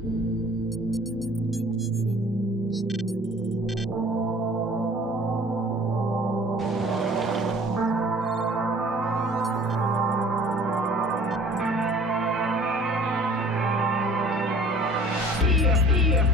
Fear,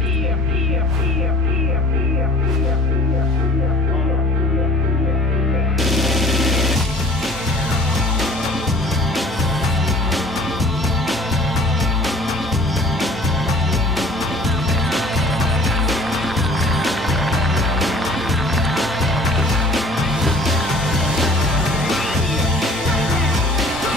fear, fear.